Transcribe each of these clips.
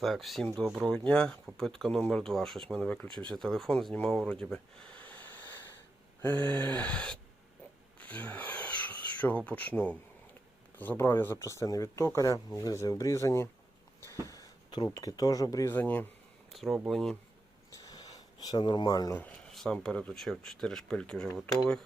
Так, всім доброго дня. Попитка номер 2 Щось в мене виключився телефон, знімав вроді би. Е, З чого почну? Забрав я запчастини від токаря, гільзи обрізані, трубки теж обрізані, зроблені. Все нормально. Сам переточив 4 шпильки вже готових.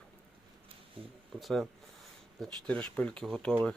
Оце 4 шпильки готових.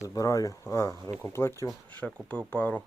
Збираю, а, рекомплектів ще купив пару.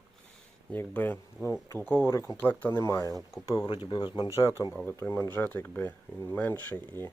Якби, ну, толкового рекомплекта немає. Купив вроді би з манжетом, але той манжет якби він менший і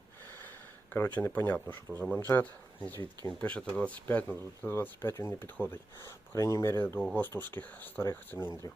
коротше непонятно, що то за манжет. Звідки він пише Т-25, але Т-25 він не підходить. По крайній мірі до гостовських старих циліндрів.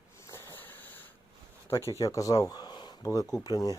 Так як я казав, були куплені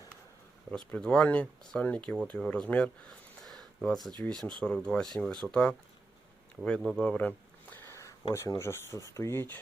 розпредвальні сальники, от його розмір 28-42 7 висота. Видно добре. Ось він вже стоїть.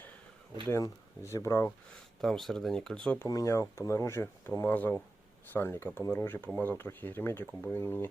Один зібрав. Там всередині кольцо поміняв, по промазав сальника, по наружі промазав трохи герметиком, бо він мені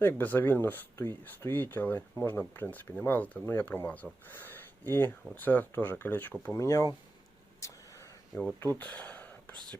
ну, якби завільно стоїть, але можна в принципі не мазати, ну я промазав. І оце теж колечко поміняв. І отут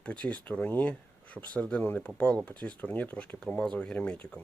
по- цій стороні, щоб всередину не попало, по цій стороні трошки промазав герметиком.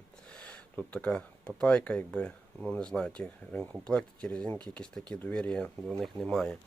Тут така потайка, якби, ну не знаю, ті ремкомплекти, ті резинки, якісь такі довір'я до них немає.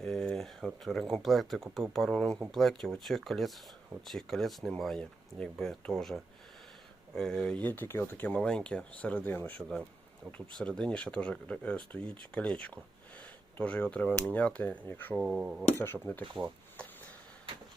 Е, от ремкомплекти купив пару ремкомплектів, оцих колець, оцих колець немає. Якби теж. Е, є тільки отаке маленьке всередину сюди. Отут всередині ще теж е, стоїть колечко. Теж його треба міняти, якщо оце щоб не текло.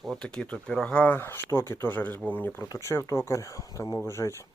От такі то пірога. Штоки теж різьбу мені проточив токар, там лежить.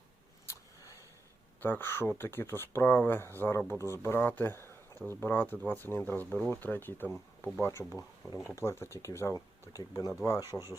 Так що такі то справи. Зараз буду збирати. Збирати два циліндра зберу, третій там побачу, бо ремкомплекта тільки взяв так якби на два, що ж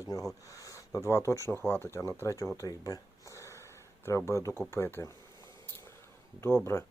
з нього. На два точно хватить, а на третього то якби треба буде докупити. Добре.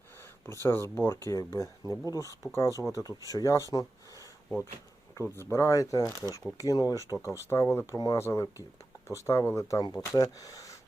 Процес зборки якби не буду показувати, тут все ясно. От Тут збираєте, кришку кинули, штока вставили, промазали, поставили там оце.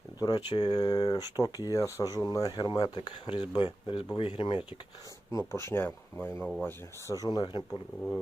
До речі, штоки я сажу на герметик різьби, різьбовий герметик. Ну, поршня маю на увазі. Сажу на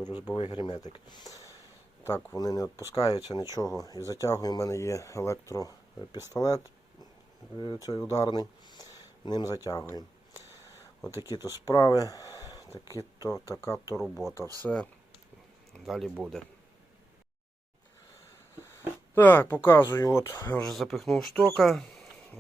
різьбовий герметик. Так, вони не відпускаються нічого. І затягую. У мене є електропістолет е, цей ударний. Ним затягую. Отакі то справи, такі то, така то робота. Все далі буде. Так, показую, от вже запихнув штока.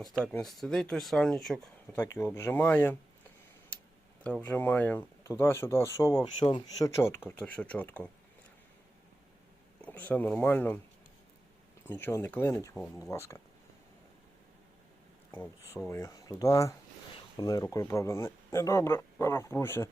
Ось так він сидить той сальничок, так його обжимає. Так обжимає. Туди-сюди сова, все, все чітко, це все чітко. Все нормально. Нічого не клинить, О, будь ласка. От, совою туди. Одною рукою, правда, не, не добре, зараз вкруся.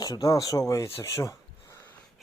Сюди совається, все.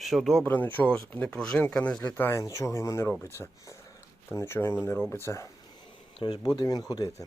Все добре, нічого, не пружинка не злітає, нічого йому не робиться. Та нічого йому не робиться. Тобто буде він ходити.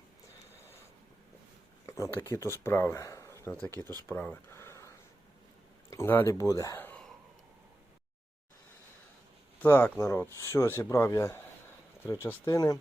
Отакі то справи. Отакі то справи. Далі буде. Так, народ, все, зібрав я три частини.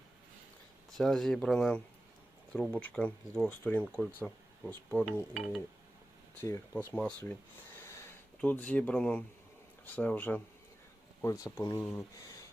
Ця зібрана трубочка з двох сторін кольця розпорні і ці пластмасові. Тут зібрано все вже, кольця поміняні.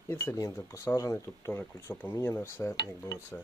І циліндр посаджений, тут теж кольцо поміняне, все якби оце.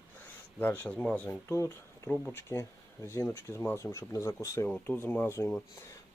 Далі змазуємо тут, трубочки, резиночки змазуємо, щоб не закусило. Тут змазуємо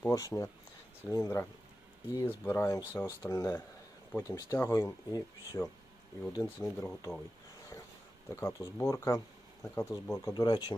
поршня, циліндра і збираємо все остальне. Потім стягуємо і все. І один циліндр готовий. Така то зборка. Така то зборка. До речі,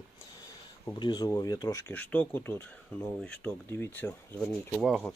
обрізував я трошки штоку тут. Новий шток. Дивіться, зверніть увагу.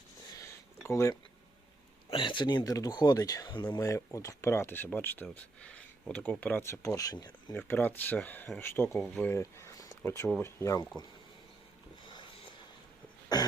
Коли циліндр доходить, вона має от впиратися, бачите, от, отако впиратися поршень. Не впиратися штоком в оцю ямку.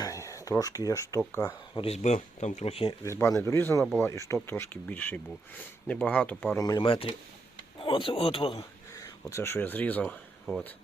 Трошки я штока різьбив, там трохи різьба не дорізана була і шток трошки більший був. Небагато, пару міліметрів. От, от, от. Оце, що я зрізав. От.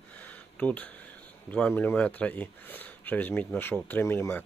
Тут 2 мм і ще візьміть знайшов 3 мм.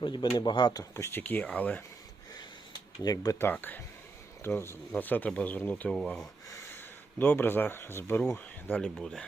Вроді би небагато, пустяки, але якби так, то на це треба звернути увагу. Добре, зберу далі буде.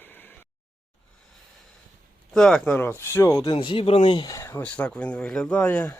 Так, народ, все, один зібраний. Ось так він виглядає.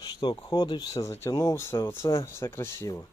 Шток ходить, все затягнув, все оце, все красиво.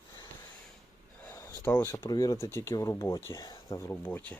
Сталося провірити тільки в роботі. Та в роботі.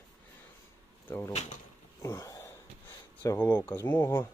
Та в роботі. Це головка з мого.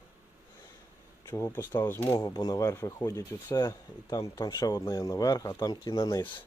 Чого поставив з мого, бо наверх виходять оце, і там, там ще одна є наверх, а там ті на низ.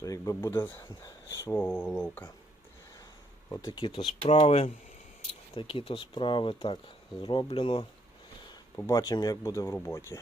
То якби буде свого головка. Отакі то справи. Такі то справи. Так, зроблено. Побачимо, як буде в роботі.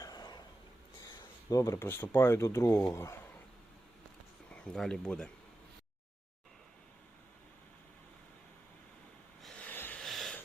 Добре, приступаю до другого. Далі буде.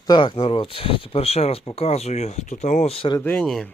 Так, народ, тепер ще раз показую. Тут там всередині,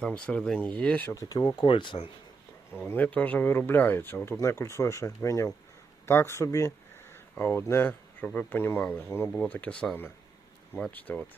там всередині є отакі кольця. Вони теж виробляються. От одне кольцо ще виняв так собі, а одне, щоб ви розуміли, воно було таке саме. Бачите, от.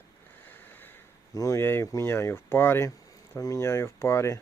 Ну, я їх міняю в парі. Там міняю в парі.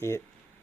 І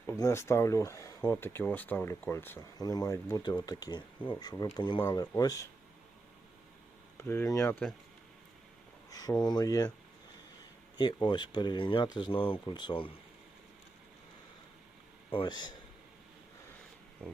одне ставлю, от такі ось ставлю кольця. Вони мають бути отакі. Ну, щоб ви розуміли, ось прирівняти, що воно є. І ось перерівняти з новим кольцом. Ось.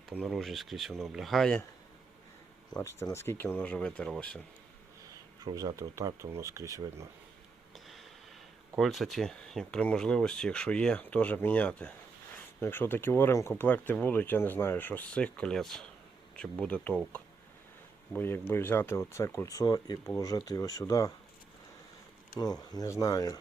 По наружі скрізь воно облягає. Бачите, наскільки воно вже витерлося. Якщо взяти отак, то воно скрізь видно. Кольця ті при можливості, якщо є, теж міняти. Ну, якщо такі ворем комплекти будуть, я не знаю, що з цих колець чи буде толк. Бо якби взяти оце кольцо і положити його сюди, ну, не знаю,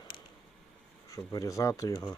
щоб вирізати його.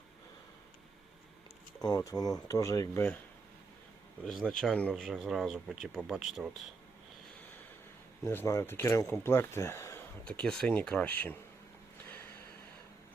От воно теж якби ізначально вже зразу, бо типу, бачите, от не знаю, такі ремкомплекти, такі сині кращі.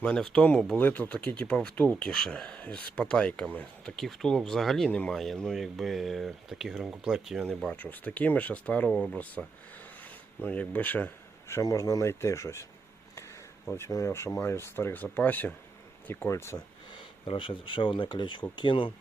У мене в тому були то такі типу, втулки ще з патайками. Таких втулок взагалі немає. Ну, якби таких ремкомплектів я не бачу. З такими ще старого образця. Ну, якби ще, ще можна знайти щось. От я ще маю з старих запасів ті кольця. Зараз ще, ще одне колечко вкину.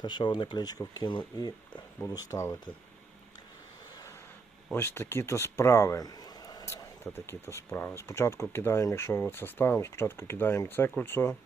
Та ще одне колечко вкину і буду ставити. Ось такі то справи. Та такі то справи. Спочатку кидаємо, якщо це ставимо, спочатку кидаємо це кольцо,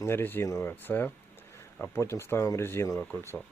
не резинове, це, а потім ставимо резинове кольцо.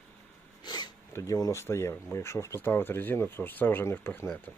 Тоді воно стає. Бо якщо поставити резину, то це вже не впихнете.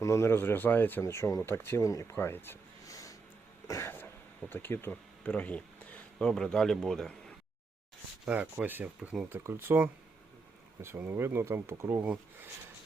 Воно не розрізається, нічого, воно так цілим і пхається. Отакі то пироги. Добре, далі буде. Так, ось я впихнув те кольцо. Ось воно видно там по кругу.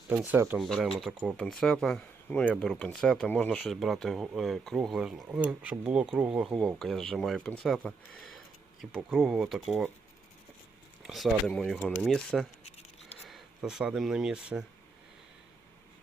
Пинцетом беремо такого пинцета. Ну, я беру пинцета, можна щось брати е, кругле, але щоб було кругла головка. Я зжимаю пинцета і по кругу такого садимо його на місце. Засадимо на місце.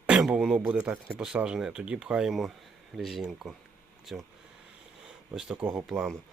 Бо воно буде так не посаджене. Тоді пхаємо резинку. Цю. Ось такого плану.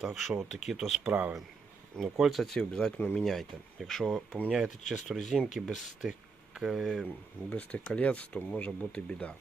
Так що такі то справи. Ну, кольця ці обов'язково міняйте. Якщо поміняєте чисто резинки без тих, без тих колець, то може бути біда.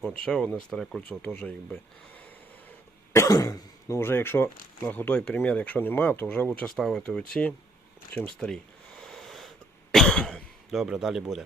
От ще одне старе кольцо теж якби. ну, вже якщо на худой примір, якщо немає, то вже краще ставити оці, чим старі. Добре, далі буде.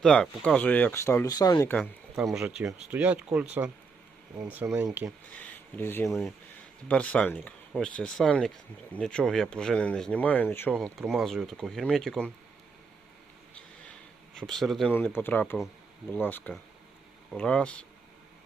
Так, показую, як ставлю сальника. Там вже ті стоять кольця. Вон синенькі резинові. Тепер сальник. Ось цей сальник. Нічого я пружини не знімаю, нічого. Промазую тако герметиком. Щоб всередину не потрапив. Будь ласка. Раз.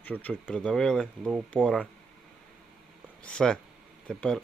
Чуть-чуть придавили до упора. Все. Тепер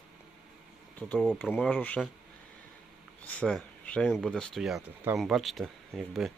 тут його промажу ще. Все. Ще він буде стояти. Там, бачите, якби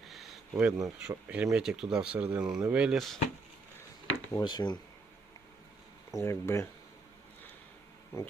видно, що герметик туди всередину не виліз. Ось він. Якби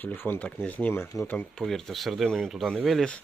телефон так не зніме. Ну там, повірте, всередину він туди не виліз.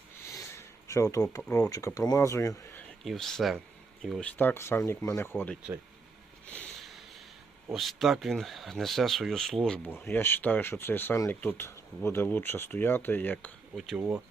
Ще отого ровчика промазую і все. І ось так сальник в мене ходить цей. Ось так він несе свою службу. Я вважаю, що цей сальник тут буде лучше стояти, як його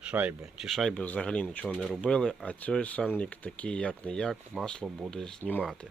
шайби. Ті шайби взагалі нічого не робили, а цей сальник такий як не як масло буде знімати.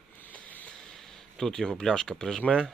Тут його бляшка прижме,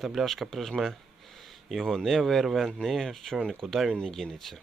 та бляшка прижме, його не вирве, нічого, нікуди він не дінеться.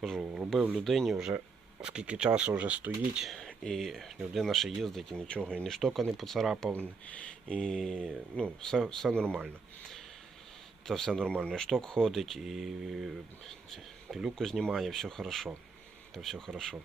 Кажу, робив людині вже скільки часу вже стоїть і людина ще їздить і нічого, і ні штока не поцарапав, і ну, все, все нормально. Та все нормально. І шток ходить, і пилюку знімає, все хорошо. Та все хорошо.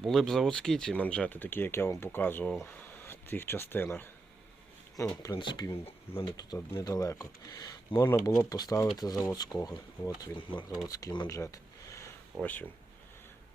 Були б заводські ці манжети, такі, як я вам показував в тих частинах. Ну, в принципі, він в мене тут недалеко. Можна було б поставити заводського. От він, заводський манжет. Ось він.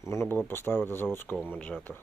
Можна було поставити заводського манжета.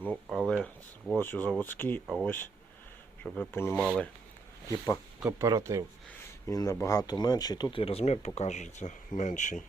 Ну, але ось заводський, а ось, щоб ви розуміли, типа кооператив. Він набагато менший. Тут і розмір покажеться менший.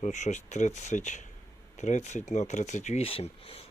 Тут щось 30, 30 на 38,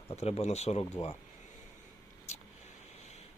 а треба на 42.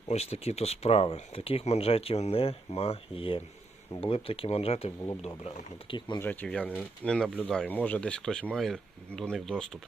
Ось такі то справи. Таких манжетів немає. Були б такі манжети, було б добре. Ну, таких манжетів я не, не наблюдаю. Може десь хтось має до них доступ.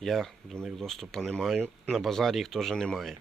Я до них доступу не маю. На базарі їх теж немає.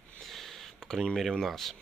По крайній мірі в нас.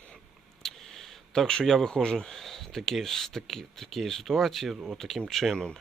Так що я виходжу такі, з такої ситуації от таким чином.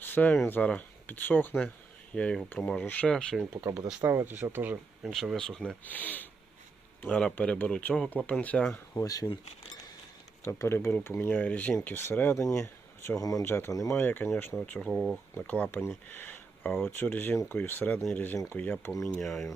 Все, він зараз підсохне. Я його промажу ще, ще він поки буде ставитися, теж він ще висохне. Зараз переберу цього клапанця, ось він. Та переберу, поміняю резинки всередині. Цього манжета немає, звісно, цього на клапані. А оцю резинку і всередині резинку я поміняю.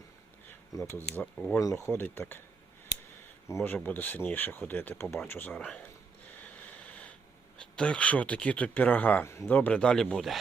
Вона тут вольно ходить, так може буде сильніше ходити, побачу зараз. Так що такі тут пірога. Добре, далі буде.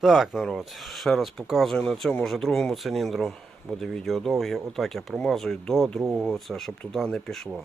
Так, народ, ще раз показую на цьому вже другому циліндру. Буде відео довге. Отак я промазую до другого, це, щоб туди не пішло.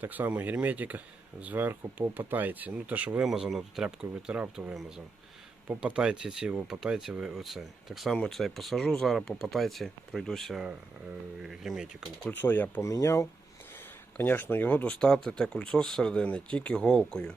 Так само герметик зверху по патайці. Ну те, що вимазано, то тряпкою витирав, то вимазав. По патайці ці, по патайці оце. Так само цей посажу зараз, по патайці пройдуся е, герметиком. Кольцо я поміняв. Звісно, його достати, те кольцо з середини, тільки голкою.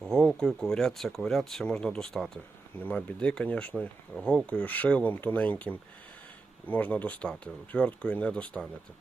Голкою ковирятися, ковирятися можна достати. Нема біди, звісно. Голкою, шилом тоненьким можна достати. Отверткою не достанете.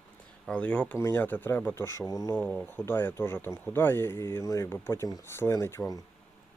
Але його поміняти треба, то що воно худає, теж там худає, і ну, якби потім слинить вам,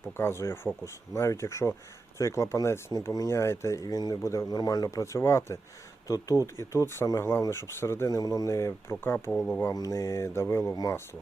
показує фокус. Навіть якщо цей клапанець не поміняєте і він не буде нормально працювати, то тут і тут саме головне, щоб зсередини воно не прокапувало вам, не давило масло.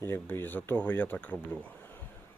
Якби і за того я так роблю.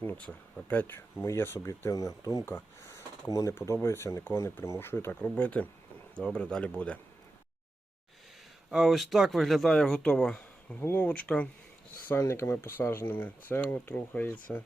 Ну це опять моя суб'єктивна думка. Кому не подобається, нікого не примушую так робити. Добре, далі буде. А ось так виглядає готова головочка з сальниками посадженими. Це от рухається,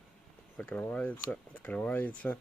закривається, відкривається.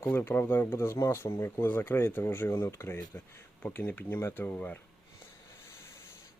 Коли, правда, буде з маслом, коли закриєте, ви вже його не відкриєте, поки не піднімете вверх.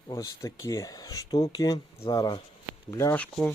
Ось такі штуки. Зараз бляшку.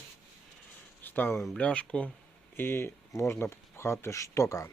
Ставимо бляшку і можна пхати штока.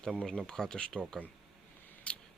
Там можна пхати штока.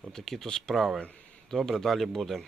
Отакі то справи. Добре, далі буде.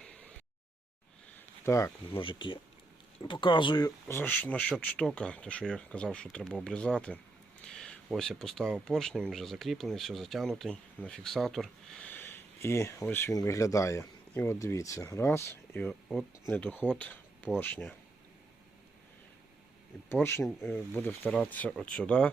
Так, мужики. Показую насчет штока, те, що я казав, що треба обрізати. Ось я поставив поршень, він вже закріплений, все затягнутий на фіксатор. І ось він виглядає. І от дивіться, раз, і от недоход поршня. І поршень буде втиратися от сюди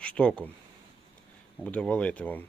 штоком. Буде валити вам.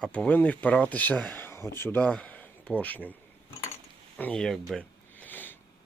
А повинен впиратися от сюди поршнем. Якби.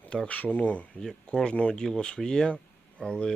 Так що, ну, кожного діло своє, але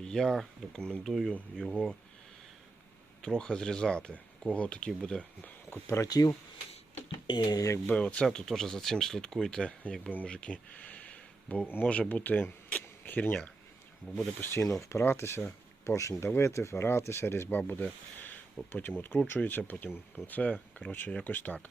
я рекомендую його трохи зрізати. У кого такий буде кооператив. І якби оце, то теж за цим слідкуйте, якби мужики. Бо може бути херня. Бо буде постійно впиратися, поршень давити, впиратися, різьба буде, потім відкручується, потім оце. Коротше, якось так.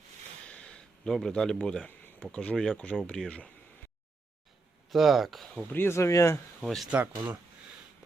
Добре, далі буде. Покажу, як уже обріжу. Так, обрізав я. Ось так воно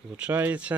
виходить.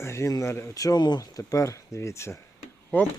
Він на цьому. Тепер дивіться. Хоп,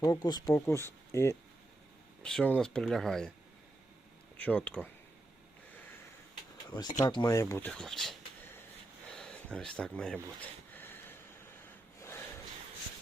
фокус, фокус і все у нас прилягає. Чітко. Ось так має бути, хлопці. Ось так має бути.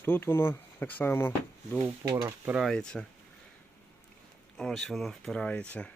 Тут воно так само до упора впирається. Ось воно впирається.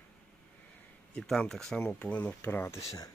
І там так само повинно впиратися.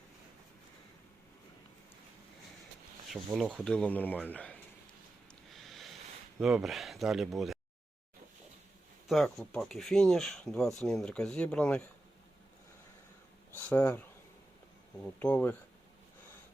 Щоб воно ходило нормально. Добре, далі буде. Так, лопаки фініш, два циліндрика зібраних. Все готових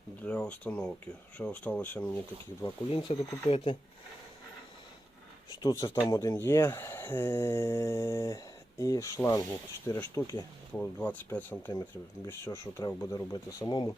для установки. Ще залишилося мені таких два колінця докупити. Штуцер там один є. Е, І шланги 4 штуки по 25 см. Без цього, що треба буде робити самому.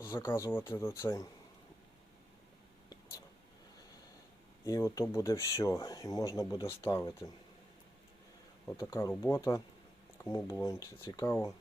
Заказувати до цей. І ото буде все. І можна буде ставити. Отака робота. Кому було цікаво.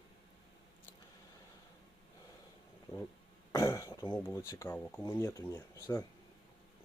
Тому було цікаво. Кому ні, то ні. Все.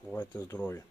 Бувайте здорові.